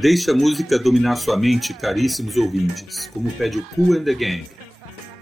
Deixe a música dominar sua mente, caríssimos ouvintes, como pede o Cool and the Gang.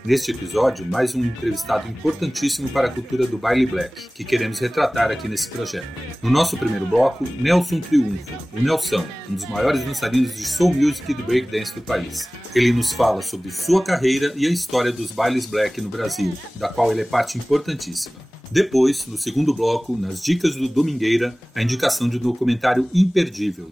Neste episódio, mais um entrevistado importantíssimo para a cultura do baile black, que queremos retratar aqui nesse projeto. No nosso primeiro bloco, Nelson Triunfo, o Nelson, um dos maiores dançarinos de soul music e de breakdance do país. Ele nos fala sobre sua carreira e a história dos bailes black no Brasil, da qual ele é parte importantíssima. Depois, no segundo bloco, nas dicas do Domingueira, a indicação de um documentário imperdível,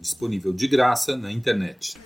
disponível de graça na internet.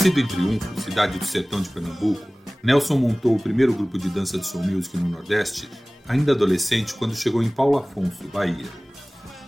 Nascido em Triunfo, cidade do sertão de Pernambuco, Nelson montou o primeiro grupo de dança de soul music no Nordeste, ainda adolescente, quando chegou em Paulo Afonso, Bahia.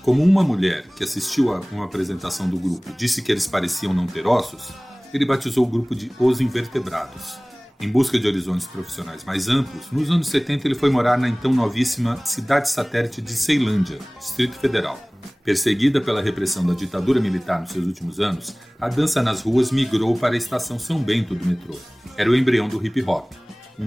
Como uma mulher que assistiu a uma apresentação do grupo disse que eles pareciam não ter ossos, ele batizou o grupo de Os Invertebrados. Em busca de horizontes profissionais mais amplos, nos anos 70 ele foi morar na então novíssima cidade satélite de Ceilândia, Distrito Federal. Perseguida pela repressão da ditadura militar nos seus últimos anos, a dança nas ruas migrou para a estação São Bento do metrô. Era o embrião do hip hop, um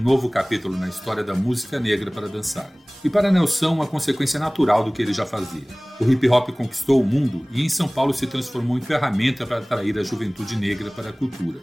novo capítulo na história da música negra para dançar. E para Nelson, uma consequência natural do que ele já fazia. O hip hop conquistou o mundo e em São Paulo se transformou em ferramenta para atrair a juventude negra para a cultura.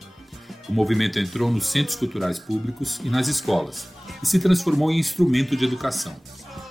O movimento entrou nos centros culturais públicos e nas escolas e se transformou em instrumento de educação.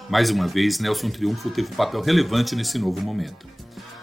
Mais uma vez, Nelson Triunfo teve um papel relevante nesse novo momento.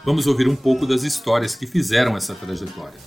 Vamos ouvir um pouco das histórias que fizeram essa trajetória.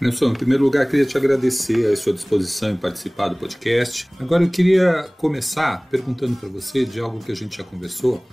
Nelson, em primeiro lugar, queria te agradecer a sua disposição em participar do podcast. Agora, eu queria começar perguntando para você de algo que a gente já conversou.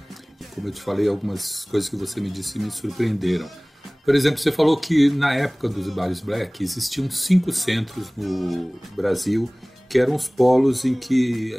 Como eu te falei, algumas coisas que você me disse me surpreenderam. Por exemplo, você falou que na época dos bailes black existiam cinco centros no Brasil que eram os polos em que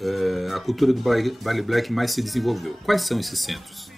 é, a cultura do baile black mais se desenvolveu. Quais são esses centros?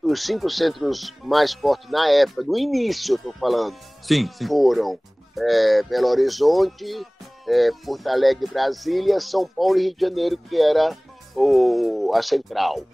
Os cinco centros mais fortes na época, no início, eu estou falando, sim, sim. foram é, Belo Horizonte, é, Porto Alegre, Brasília, São Paulo e Rio de Janeiro, que era o, a central.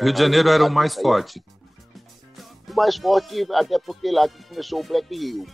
Rio de Janeiro era o mais forte mais forte, até porque lá que começou o Black Rio.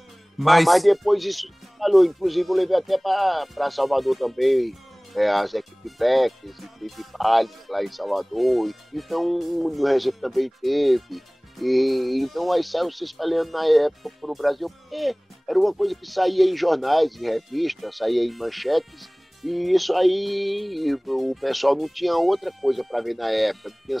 Mas, Mas depois isso falou, inclusive eu levei até para Salvador também, é, as equipes Blacks, teve Bali lá em Salvador, então no Recife também teve. E, então aí saiu se espalhando na época para o Brasil, porque era uma coisa que saía em jornais, em revistas, saía em manchetes, e isso aí o pessoal não tinha outra coisa para ver na época, não tinha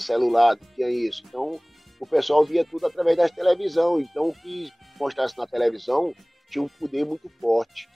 celular, não tinha isso. Então o pessoal via tudo através da televisão. Então, o que mostrasse na televisão tinha um poder muito forte.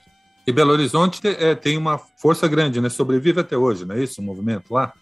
E Belo Horizonte é, tem uma força grande, né? Sobrevive até hoje, não é isso? O movimento lá?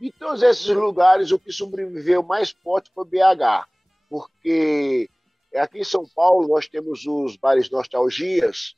De todos esses lugares, o que sobreviveu mais forte foi BH, porque aqui em São Paulo nós temos os bares nostalgias,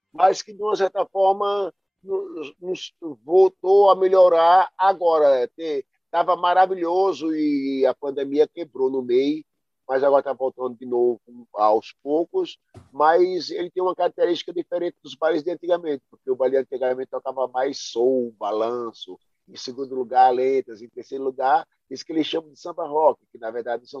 mas que de uma certa forma nos, nos voltou a melhorar agora. Ter, estava maravilhoso e a pandemia quebrou no meio, mas agora está voltando de novo aos poucos. Mas ele tem uma característica diferente dos bailes de antigamente, porque o baile de antigamente tocava mais soul, balanço, em segundo lugar, letras, em terceiro lugar, isso que eles chamam de samba rock, que na verdade são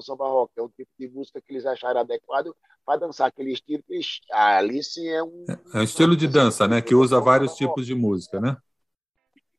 samba rock, é um tipo de música que eles acharam adequado para dançar aquele estilo que eles... Ah, ali sim é um... É um estilo de dança, né? Que usa vários tipos de música, né?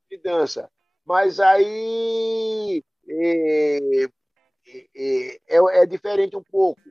De dança. Mas aí, é, é, é, diferente um pouco.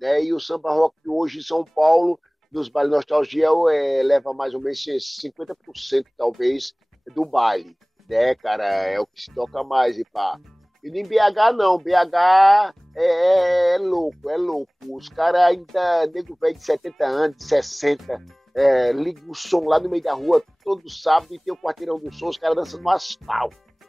Né? E o samba rock hoje em São Paulo, dos bailes nostalgia, é, leva mais ou menos 50% talvez do baile. Né, cara? É o que se toca mais e pá. E em BH não, BH é, é, é louco, é louco. Os caras ainda, nego velho de 70 anos, de 60, é, liga o som lá no meio da rua todo sábado e tem o quarteirão do som, os caras dançando no asfalto,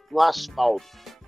no asfalto.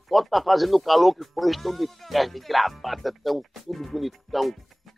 Pode tá fazendo calor que foi, estão de terno, de gravata, tão tudo bonitão,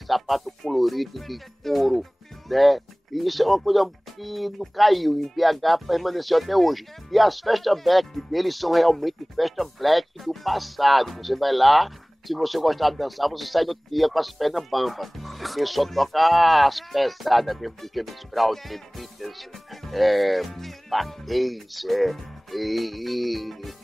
sapato colorido, de couro, né? E isso é uma coisa que não caiu, em BH permaneceu até hoje. E as festas black deles são realmente festas black do passado. Você vai lá, se você gostar de dançar, você sai outro dia com as pernas bambas. Porque só toca as pesadas mesmo do James Brown, James Peters, é, Marquês, é, e,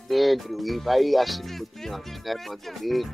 e Andrew, e vai assim por diante, né? Mandolim,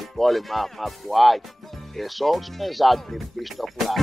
Nicole Maguire. É só os pesados mesmo que eles tocam lá.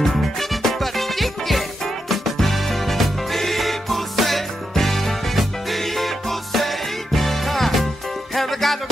tem o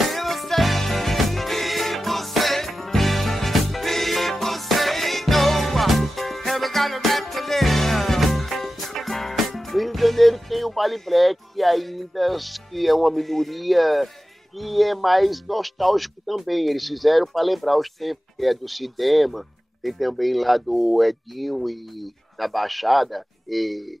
Vale Black ainda, que é uma minoria que é mais nostálgico também. Eles fizeram para lembrar os tempos, que é do cinema, tem também lá do Edinho e da Baixada. E,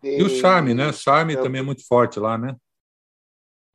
tem... e o Charme, né? O Charme também é muito forte lá, né?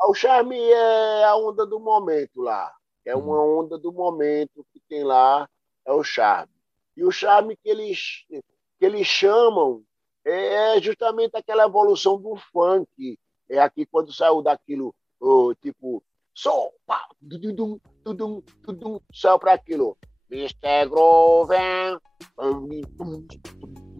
O Charme é a onda do momento lá. É uma uhum. onda do momento que tem lá, é o Charme. E o Charme que eles, que eles chamam é justamente aquela evolução do funk. É aqui quando saiu daquilo, oh, tipo, só, pá, tudum, tudum, tudum, saiu para aquilo. Mr. Groven,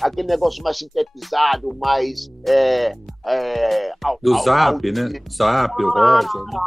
aquele negócio mais sintetizado, mais. É, é, do ao, Zap, ao, né? Zap, o Roger. Né?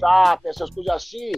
Zap, essas coisas assim.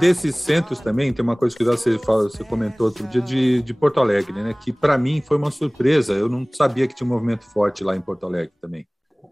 Desses centros também, tem uma coisa que você, fala, você comentou outro dia de, de Porto Alegre, né? Que para mim foi uma surpresa. Eu não sabia que tinha um movimento forte lá em Porto Alegre também.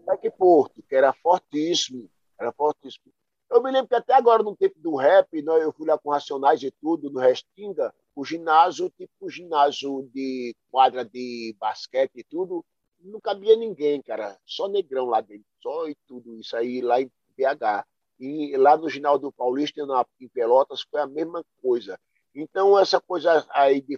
É que Porto, que era fortíssimo, era fortíssimo. Eu me lembro que até agora, no tempo do rap, né, eu fui lá com Racionais e tudo, no Restinga, o ginásio, tipo o ginásio de quadra de basquete e tudo, não cabia ninguém, cara. Só negrão lá dentro, só e tudo isso aí lá em BH. E lá no Ginaldo Paulista, na, em Pelotas, foi a mesma coisa. Então, essa coisa aí de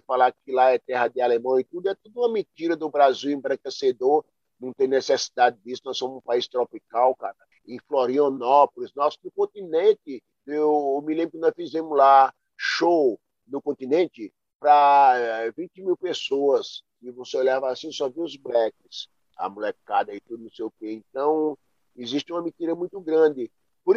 falar que lá é terra de alemão e tudo, é tudo uma mentira do Brasil embranquecedor. Não tem necessidade disso, nós somos um país tropical, cara. Em Florianópolis, nosso no continente, eu, eu me lembro que nós fizemos lá show no continente para 20 eh, mil pessoas. E você olhava assim, só via os blacks, a molecada e tudo, não sei o quê. Então, existe uma mentira muito grande. Por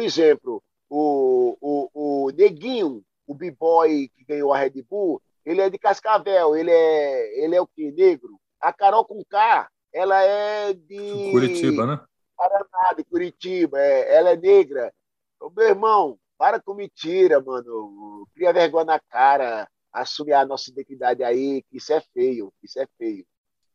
exemplo, o, o, o Neguinho, o b-boy que ganhou a Red Bull, ele é de Cascavel, ele é, ele é o que? Negro. A Carol com K, ela é de. Curitiba, né? Paraná, de Curitiba, é, ela é negra. Ô, meu irmão, para com mentira, mano. Cria vergonha na cara, assumir a nossa identidade aí, que isso é feio, isso é feio.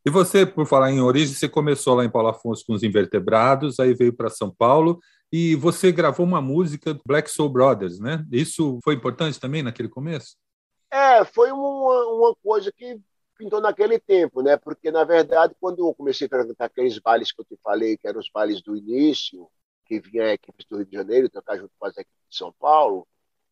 E você, por falar em origem, você começou lá em Paulo Afonso com os invertebrados, aí veio para São Paulo e você gravou uma música Black Soul Brothers, né? Isso foi importante também naquele começo? É, foi uma, uma coisa que pintou naquele tempo, né? Porque, na verdade, quando eu comecei a frequentar aqueles bailes que eu te falei, que eram os bailes do início, que vinha a equipe do Rio de Janeiro tocar junto com as equipes de São Paulo,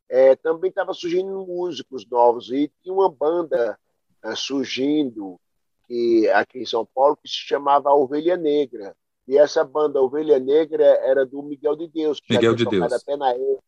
é, também estava surgindo músicos novos e tinha uma banda é, surgindo que aqui em São Paulo que se chamava Ovelha Negra. E essa banda Ovelha Negra era do Miguel de Deus, que Miguel já de Deus. até na época.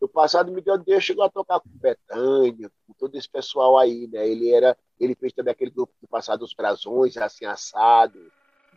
No passado, Miguel de Deus chegou a tocar com Betânia, com todo esse pessoal aí, né? Ele era, ele fez também aquele grupo do passado dos Brasões, assim assado.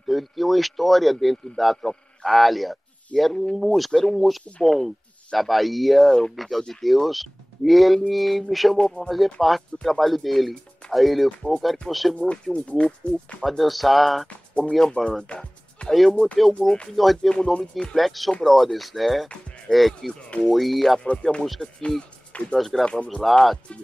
Então ele tinha uma história dentro da Tropicália e era um músico, era um músico bom. da Bahia, o Miguel de Deus, e ele me chamou para fazer parte do trabalho dele. Aí ele falou, eu quero que você monte um grupo para dançar com minha banda. Aí eu montei o grupo e nós demos o nome de Black Soul Brothers, né? É, que foi a própria música que, que nós gravamos lá, que o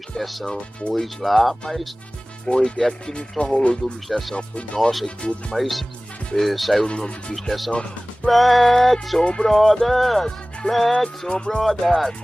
Extensão pôs lá, mas foi ideia que não só rolou do Extensão, foi nossa e tudo, mas é, saiu no nome de Extensão. Black Soul Brothers, Black Soul Brothers.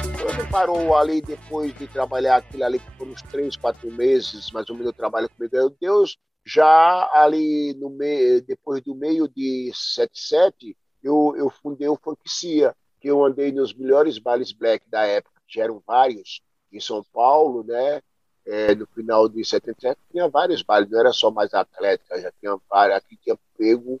Parou ali depois de trabalhar aquilo ali por uns três, quatro meses, mais ou menos, eu trabalho comigo. Eu, Deus, já ali no meio, depois do meio de 77, eu, eu fundei o Funkcia, que eu andei nos melhores bailes black da época, que eram vários, em São Paulo, né? É, no final de 77, tinha vários bailes, não era só mais atlética, já tinha vários, aqui tinha pego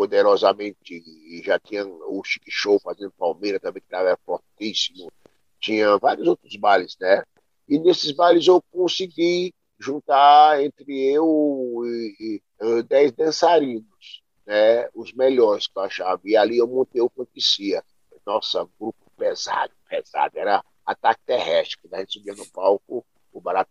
poderosamente e já tinha o Chique Show fazendo Palmeira também, que era fortíssimo. Tinha vários outros bailes, né? E nesses bailes eu consegui juntar entre eu e, e dez dançarinos, né? Os melhores que eu achava. E ali eu montei o Franquicia. Nossa, grupo pesado, pesado. Era ataque terrestre. Quando a gente subia no palco, o barato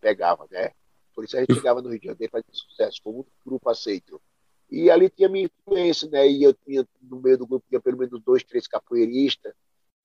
pegava, né? Por isso a gente chegava no Rio de Janeiro e fazia sucesso. Foi muito grupo aceito. E ali tinha minha influência, né? E eu tinha, no meio do grupo, tinha pelo menos dois, três capoeiristas,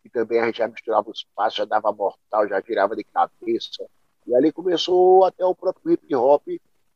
e também a gente já misturava os passos, já dava mortal, já girava de cabeça. E ali começou até o próprio hip hop,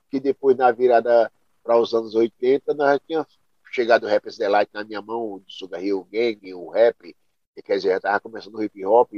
que depois, na virada para os anos 80, nós tinha chegado o Rappers Delight na minha mão, do Sugar Hill Gang, o rap, quer dizer, já estava começando o hip hop,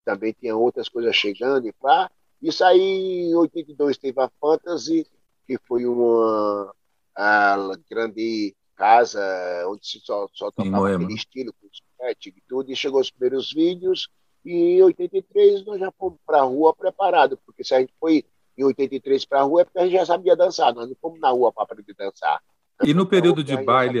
também tinha outras coisas chegando, e pá. Isso aí, em 82, teve a Fantasy, que foi uma a grande casa onde se só, só tocava aquele estilo com estética e tudo, e chegou os primeiros vídeos, e em 83 nós já fomos para a rua preparado, porque se a gente foi em 83 para a rua é porque a gente já sabia dançar, nós não fomos na rua para aprender a dançar. E no período de baile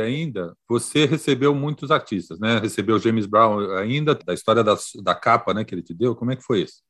ainda, você recebeu muitos artistas, né? Recebeu James Brown ainda, da história da, da capa né, que ele te deu, como é que foi isso?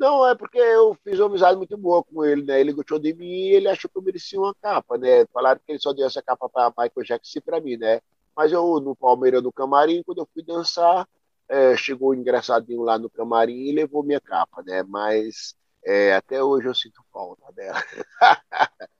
Não, é porque eu fiz uma amizade muito boa com ele, né? Ele gostou de mim e ele achou que eu merecia uma capa, né? Falaram que ele só deu essa capa para Michael Jackson e para mim, né? Mas eu, no Palmeiras, no camarim, quando eu fui dançar, é, chegou o engraçadinho lá no camarim e levou minha capa, né? Mas é, até hoje eu sinto falta dela.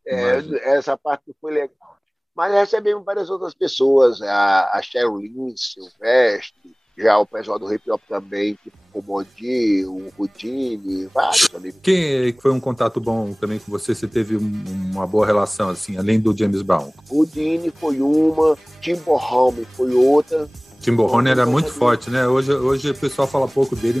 é, essa parte não foi legal. Mas recebemos várias outras pessoas, a, a Cheryl Lynn, Silvestre, já o pessoal do hip hop também, tipo o Mondi, o Rudine, vários amigos. Quem foi um contato bom também com você? Você teve uma boa relação, assim, além do James Brown? Rudine foi uma, Home foi outra. Timbo Horner era muito forte, né? Hoje, hoje o pessoal fala pouco dele,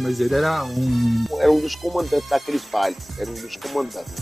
mas ele era um. Era um dos comandantes daqueles bailes. Era um dos comandantes.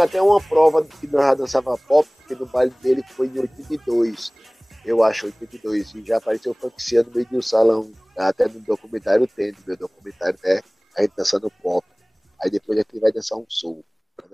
Até uma prova que nós já dançava pop, porque no baile dele foi em 82, eu acho, 82, e já apareceu Funkcia no meio de um salão, até no documentário tem, no meu documentário, né? A gente dançando pop. Aí depois a gente vai dançar um soul.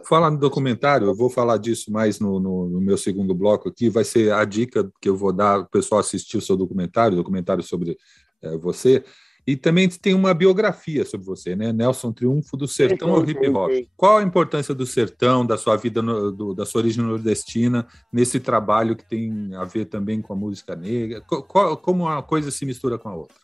Falar no documentário, eu vou falar disso mais no, no, no, meu segundo bloco aqui, vai ser a dica que eu vou dar para o pessoal assistir o seu documentário, documentário sobre é, você, e também tem uma biografia sobre você, né? Nelson Triunfo do Sertão ao Hip Hop. Qual a importância do sertão, da sua vida, no, do, da sua origem nordestina, nesse trabalho que tem a ver também com a música negra? Como uma coisa se mistura com a outra?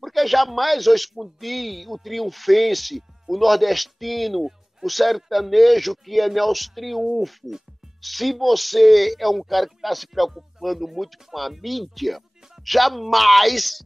Porque jamais eu escondi o triunfense, o nordestino, o sertanejo que é Nelson Triunfo. Se você é um cara que está se preocupando muito com a mídia, jamais,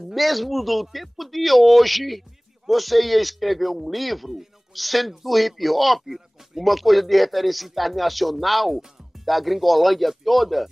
mesmo no tempo de hoje, você ia escrever um livro, sendo do hip hop, uma coisa de referência internacional, da gringolândia toda,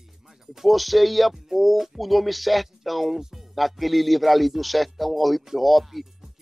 você ia pôr o nome Sertão naquele livro ali do Sertão ao hip hop,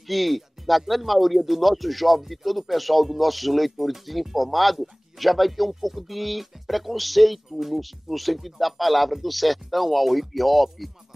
que na grande maioria do nosso jovem, de todo o pessoal dos nossos leitores desinformados, já vai ter um pouco de preconceito no, no sentido da palavra, do sertão ao hip hop.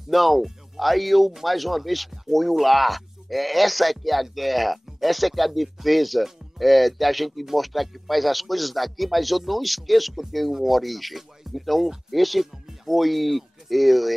Não. Aí eu, mais uma vez, ponho lá. É, essa é que é a guerra, essa é que é a defesa é, da gente mostrar que faz as coisas daqui, mas eu não esqueço que eu tenho uma origem. Então, esse foi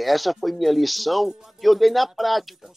essa foi minha lição que eu dei na prática,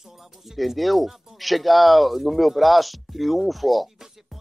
entendeu? Chegar no meu braço, triunfo, ó,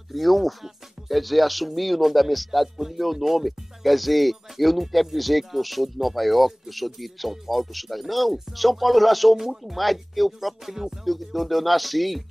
triunfo, quer dizer, assumir o nome da minha cidade por meu nome, quer dizer, eu não quero dizer que eu sou de Nova York, que eu sou de São Paulo, que eu sou da... Não, São Paulo já sou muito mais do que o próprio de onde eu nasci.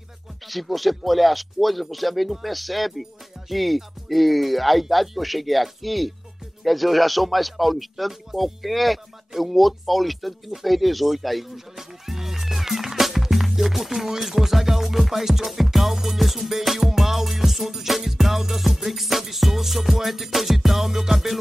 Se você for olhar as coisas, você também não percebe que a idade que eu cheguei aqui, Quer dizer, eu já sou mais paulistano que qualquer um outro paulistano que não fez 18 aí. Eu curto Luiz Gonzaga, o meu país tropical. Conheço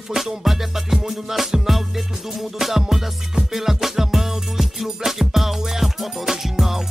foi tombado, é patrimônio nacional. Dentro do mundo da moda, sigo pela contramão. Do estilo Black Power, é a foto original.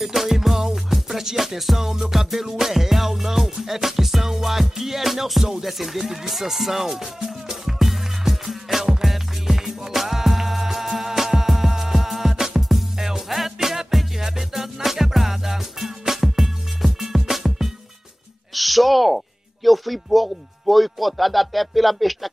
Então, irmão, preste atenção. Meu cabelo é real, não é ficção. Aqui é Nelson, descendente de Sansão.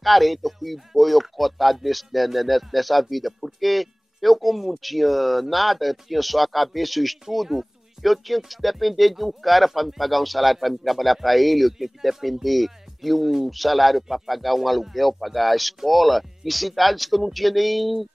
Careta. Eu fui boicotado nesse, né, né, nessa vida, porque eu, como não tinha nada, tinha só a cabeça e o estudo, eu tinha que depender de um cara para me pagar um salário para me trabalhar para ele, eu tinha que depender de um salário para pagar um aluguel, pagar a escola, em cidades que eu não tinha nem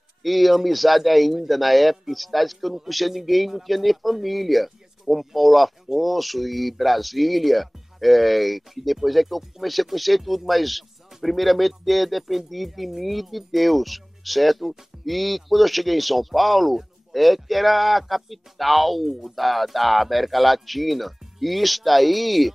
amizade ainda na época, em cidades que eu não conhecia ninguém, não tinha nem família, como Paulo Afonso e Brasília, é, que depois é que eu comecei a conhecer tudo, mas primeiramente dependi de mim e de Deus certo? E quando eu cheguei em São Paulo, é que era a capital da, da América Latina. E isso daí,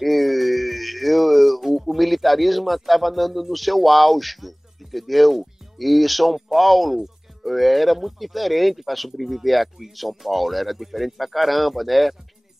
eu, o, o militarismo estava andando no seu auge, entendeu? E São Paulo eh, era muito diferente para sobreviver aqui em São Paulo, era diferente pra caramba, né?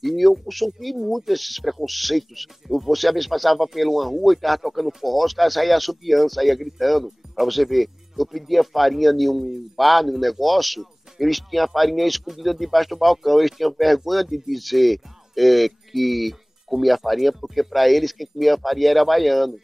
E eu sofri muito esses preconceitos. Você às vezes passava pela uma rua e estava tocando forró, os caras saíam assobiando, saíam gritando, para você ver eu pedia farinha em um bar, em um negócio, eles tinham a farinha escondida debaixo do balcão. Eles tinham vergonha de dizer é, que comia farinha, porque para eles quem comia farinha era baiano.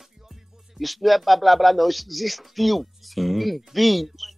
Isso não é blá blá blá, não. Isso existiu. Sim. E vi isso.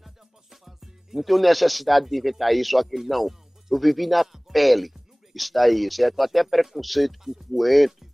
Não tenho necessidade de inventar isso ou aquilo, não. Eu vivi na pele. Isso daí, certo? Até preconceito com coentro,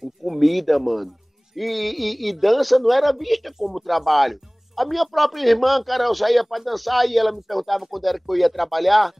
com comida, mano. E, e, e dança não era vista como trabalho. A minha própria irmã, cara, eu saía para dançar e ela me perguntava quando era que eu ia trabalhar.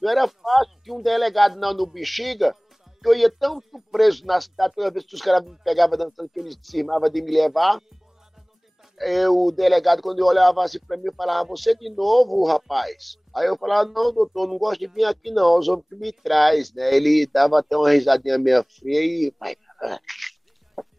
Não era fácil que um delegado não no Bexiga, que eu ia tanto preso na cidade, toda vez que os caras me pegavam dançando, que eles cismavam de me levar. Eu, o delegado, quando eu olhava assim para mim, falava, você de novo, rapaz? Aí eu falava, não, doutor, não gosto de vir aqui não, os homens que me traz, né? Ele dava até uma risadinha meio fria e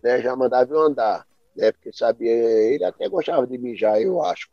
né, já mandava eu andar né? Porque sabia, ele até gostava de mijar, eu acho.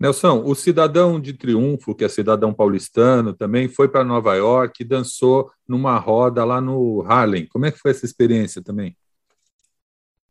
Nelson, o cidadão de Triunfo, que é cidadão paulistano, também foi para Nova York e dançou numa roda lá no Harlem. Como é que foi essa experiência também?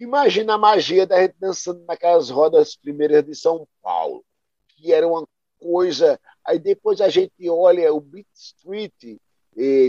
Imagina a magia da gente dançando naquelas rodas primeiras de São Paulo, que era uma coisa. Aí depois a gente olha o Beat Street,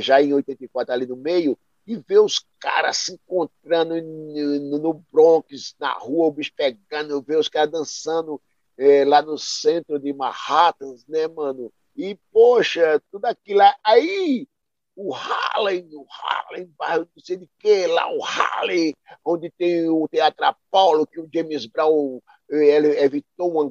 já em 84 ali no meio, e ver os caras se encontrando no, Bronx, na rua, o bicho pegando, ver os caras dançando é, lá no centro de Manhattan, né, mano? E, poxa, tudo aquilo. Aí, o Harlem, o Harlem, bairro não sei de que, lá o Harlem, onde tem o Teatro Apollo, que o James Brown ele evitou uma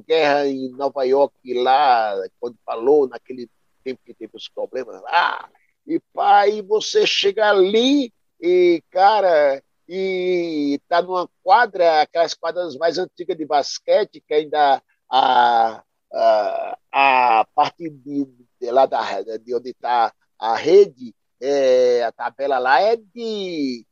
guerra em Nova York lá, quando falou, naquele tempo que teve os problemas lá. E pai, você chega ali e, cara, e tá numa quadra, aquelas quadras mais antigas de basquete, que ainda a, a, a parte de, de lá da, de onde está a rede, é, a tabela lá é de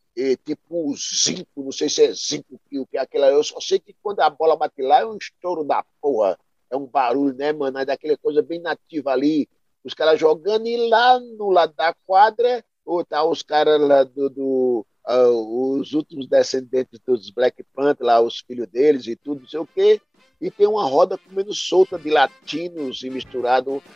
é, tipo zinco, não sei se é zinco o que é aquela. Eu só sei que quando a bola bate lá é um estouro da porra, é um barulho, né, mano? É daquela coisa bem nativa ali, os caras jogando e lá no lado da quadra, ou tá os caras lá do, do uh, os últimos descendentes dos Black Panther, lá os filhos deles e tudo, não sei o quê e tem uma roda comendo solta de latinos e misturado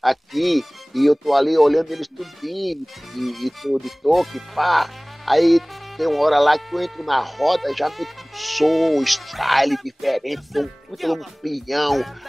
aqui, e eu tô ali olhando eles tudinho, e, e tô de toque, pá, aí tem uma hora lá que eu entro na roda, já meto um som, style diferente, dou um puta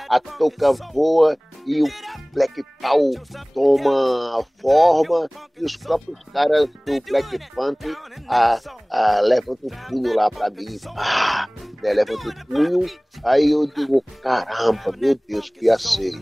a touca voa e o Black Power toma forma e os próprios caras do Black Panther a, a, levantam o pulo lá pra mim, pá, né, levantam o pulo, aí eu digo, caramba, meu Deus, que ser.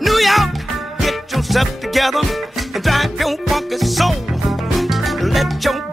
New York, get yourself together and drive your funky soul. Let your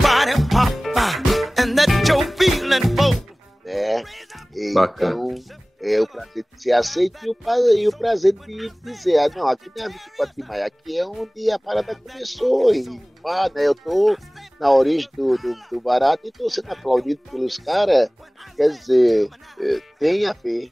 Então, é o prazer de ser aceito e o, prazer, e o prazer de dizer, ah, não, aqui não é 24 de maio, aqui é onde a parada começou. E, ah, né, eu tô na origem do, do, do barato e tô sendo aplaudido pelos caras. Quer dizer, é, tem a ver.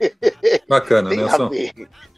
Bacana, tem Nelson.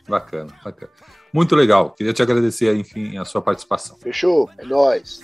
Bacana, bacana. Muito legal. Queria te agradecer, enfim, a sua participação. Fechou? É nóis.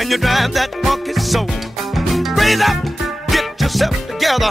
Can you drive that funky soul? Up, get yourself together,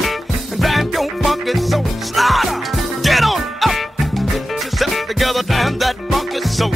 and drive your funky soul. Slaughter, get on up, get yourself together, drive that funky soul.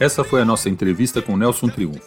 Essa foi a nossa entrevista com Nelson Triunfo.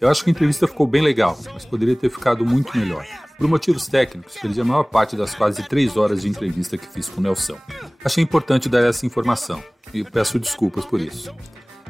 Eu acho que a entrevista ficou bem legal, mas poderia ter ficado muito melhor. Por motivos técnicos, perdi a maior parte das quase três horas de entrevista que fiz com o Nelson. Achei importante dar essa informação e peço desculpas por isso.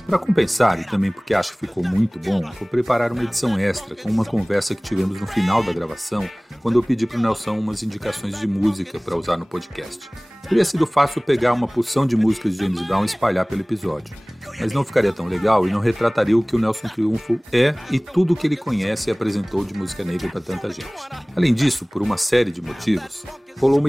Para compensar, e também porque acho que ficou muito bom, vou preparar uma edição extra com uma conversa que tivemos no final da gravação, quando eu pedi para o Nelson umas indicações de música para usar no podcast. Teria sido fácil pegar uma porção de músicas de James Brown e espalhar pelo episódio, mas não ficaria tão legal e não retrataria o que o Nelson Triunfo é e tudo o que ele conhece e apresentou de música negra para tanta gente. Além disso, por uma série de motivos, rolou uma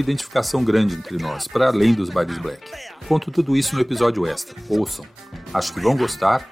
identificação grande entre nós, para além dos bailes black. Conto tudo isso no episódio extra. Ouçam. Acho que vão gostar.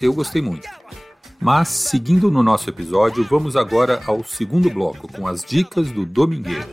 Eu gostei muito. Mas, seguindo no nosso episódio, vamos agora ao segundo bloco com as dicas do Domingueiro.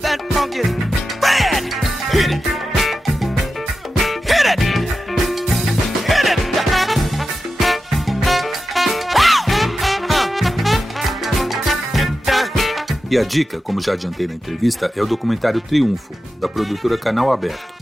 E a dica, como já adiantei na entrevista, é o documentário Triunfo, da produtora Canal Aberto,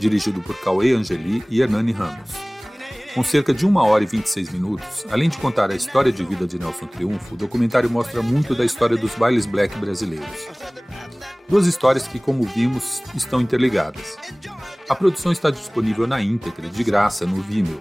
dirigido por Cauê Angeli e Hernani Ramos. Com cerca de 1 hora e 26 minutos, além de contar a história de vida de Nelson Triunfo, o documentário mostra muito da história dos bailes black brasileiros. Duas histórias que, como vimos, estão interligadas. A produção está disponível na íntegra, de graça, no Vimeo.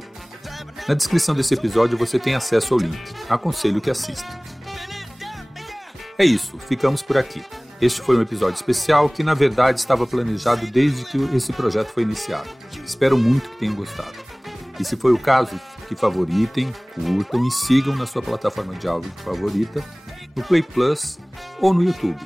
Na descrição desse episódio você tem acesso ao link. Aconselho que assista. É isso, ficamos por aqui. Este foi um episódio especial que, na verdade, estava planejado desde que esse projeto foi iniciado. Espero muito que tenham gostado. E se foi o caso, que favoritem, curtam e sigam na sua plataforma de áudio favorita, no Play Plus ou no YouTube.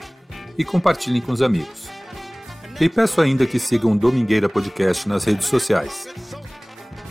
E compartilhem com os amigos. E peço ainda que sigam o Domingueira Podcast nas redes sociais.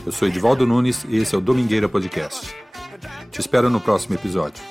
Eu sou Edivaldo Nunes e esse é o Domingueira Podcast. Te espero no próximo episódio.